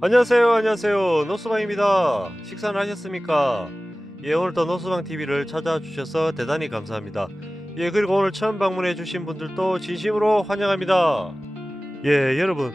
안녕하세요 안녕하세요. 노스방입니다. 식사는 하셨습니까? 예 오늘도 노스방 TV를 찾아주셔서 대단히 감사합니다. 예 그리고 오늘 처음 방문해 주신 분들도 진심으로 환영합니다. 예 여러분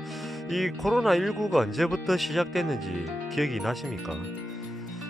이 코로나19가 언제부터 시작됐는지 기억이 나십니까?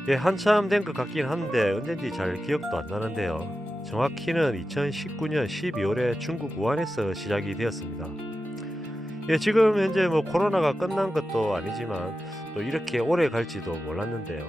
예 한참 된 것 같긴 한데 언젠지 잘 기억도 안 나는데요. 정확히는 2019년 12월에 중국 우한에서 시작이 되었습니다 예, 지금 현재 뭐 코로나가 끝난 것도 아니지만 또 이렇게 오래 갈지도 몰랐는데요.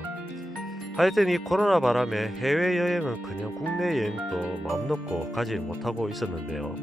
하여튼 이 코로나 바람에 해외 여행은 그냥 국내 여행도 마음 놓고 가지 못하고 있었는데요.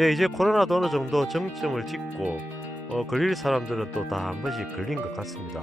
예, 이제 코로나도 어느 정도 정점을 찍고 어, 걸릴 사람들은 또 다 한 번씩 걸린 것 같습니다.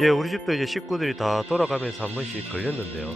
예, 우리 집도 이제 식구들이 다 돌아가면서 한 번씩 걸렸는데요.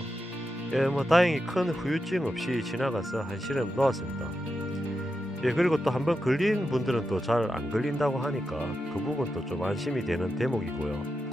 예, 뭐 다행히 큰 후유증 없이 지나가서 한시름 놓았습니다. 예, 그리고 또 한번 걸린 분들은 또 잘 안 걸린다고 하니까 그 부분도 좀 안심이 되는 대목이고요.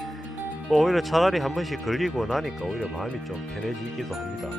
뭐 오히려 차라리 한 번씩 걸리고 나니까 오히려 마음이 좀 편해지기도 합니다.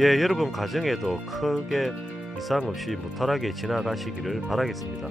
예, 여러분 가정에도 크게 이상 없이 무탈하게 지나가시기를 바라겠습니다.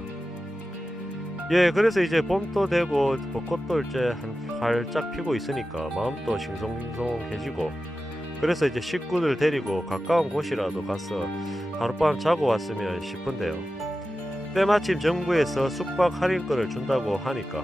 예, 그래서 이제 봄도 되고 벚꽃도 이제 한 활짝 피고 있으니까 마음도 싱송싱송해지고 그래서 이제 식구들 데리고 가까운 곳이라도 가서 하룻밤 자고 왔으면 싶은데요. 때마침 정부에서 숙박 할인권을 준다고 하니까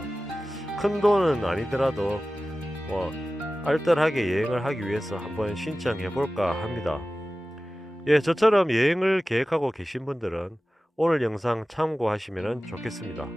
큰 돈은 아니더라도 뭐 알뜰하게 여행을 하기 위해서 한번 신청해 볼까 합니다. 예, 저처럼 여행을 계획하고 계신 분들은 오늘 영상 참고하시면 좋겠습니다.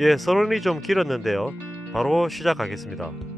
예, 서론이 좀 길었는데요. 바로 시작하겠습니다.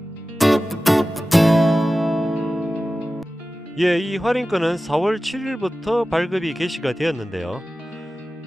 예, 이 할인권은 4월 7일부터 발급이 개시가 되었는데요.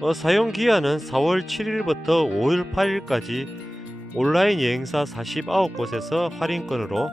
어, 사용 기한은 4월 7일부터 5월 8일까지 온라인 여행사 49곳에서 할인권으로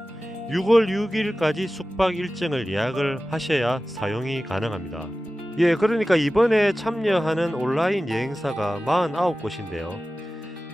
6월 6일까지 숙박 일정을 예약을 하셔야 사용이 가능합니다. 예, 그러니까 이번에 참여하는 온라인 여행사가 49곳인데요.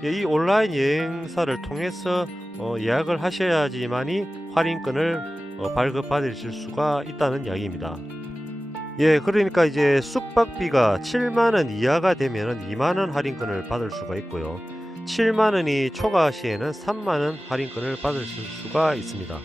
예, 이 온라인 여행사를 통해서 어, 예약을 하셔야지만이 할인권을 어, 발급받으실 수가 있다는 이야기입니다. 예, 그러니까 이제 숙박비가 7만 원 이하가 되면은 2만 원 할인권을 받을 수가 있고요. 7만 원이 초과 시에는 3만 원 할인권을 받으실 수가 있습니다.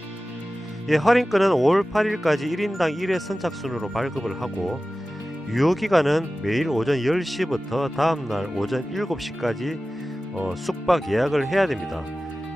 예, 할인권은 5월 8일까지 1인당 1회 선착순으로 발급을 하고 유효 기간은 매일 오전 10시부터 다음 날 오전 7시까지 어, 숙박 예약을 해야 됩니다.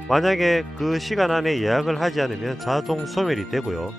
만약에 그 시간 안에 예약을 하지 않으면 자동 소멸이 되고요.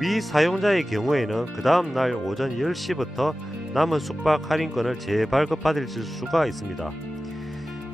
미사용자의 경우에는 그 다음 날 오전 10시부터 남은 숙박 할인권을 재발급 받을 수가 있습니다.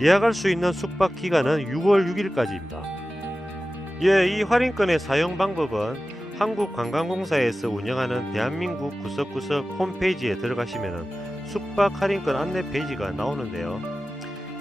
예약할 수 있는 숙박 기간은 6월 6일까지입니다. 예, 이 할인권의 사용 방법은 한국관광공사에서 운영하는 대한민국 구석구석 홈페이지에 들어가시면 숙박 할인권 안내 페이지가 나오는데요.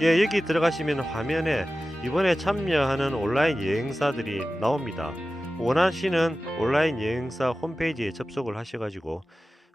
예, 여기 들어가시면 화면에 이번에 참여하는 온라인 여행사들이 나옵니다. 원하시는 온라인 여행사 홈페이지에 접속을 하셔가지고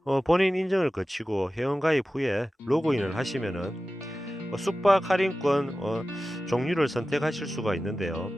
어, 본인 인증을 거치고 회원가입 후에 로그인을 하시면은 어, 숙박 할인권 어, 종류를 선택하실 수가 있는데요.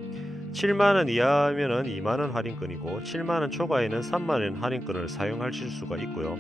7만원 이하면은 2만원 할인권이고 7만원 초과에는 3만원 할인권을 사용하실 수가 있고요.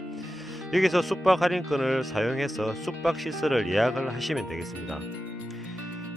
여기서 숙박 할인권을 사용해서 숙박 시설을 예약을 하시면 되겠습니다.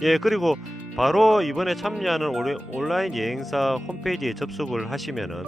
예, 그리고 바로 이번에 참여하는 온라인 여행사 홈페이지에 접속을 하시면은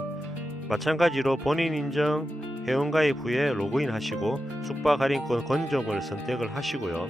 마찬가지로 본인 인증 회원가입 후에 로그인 하시고 숙박 할인권 건종을 선택을 하시고요.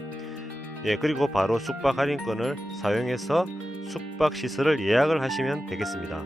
예, 그리고 바로 숙박 할인권을 사용해서 숙박 시설을 예약을 하시면 되겠습니다.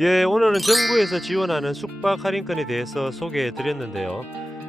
예, 오늘은 정부에서 지원하는 숙박 할인권에 대해서 소개해 드렸는데요.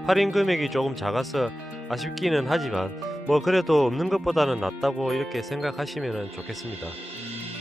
할인 금액이 조금 작아서 아쉽기는 하지만 뭐 그래도 없는 것보다는 낫다고 이렇게 생각하시면 좋겠습니다.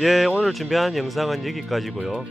예, 오늘 준비한 영상은 여기까지고요.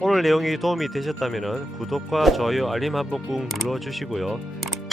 오늘 내용이 도움이 되셨다면 구독과 좋아요, 알림 한번 꾹 눌러주시고요.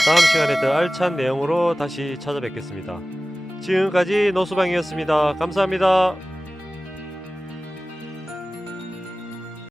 다음 시간에 더 알찬 내용으로 다시 찾아뵙겠습니다. 지금까지 노수방이었습니다. 감사합니다.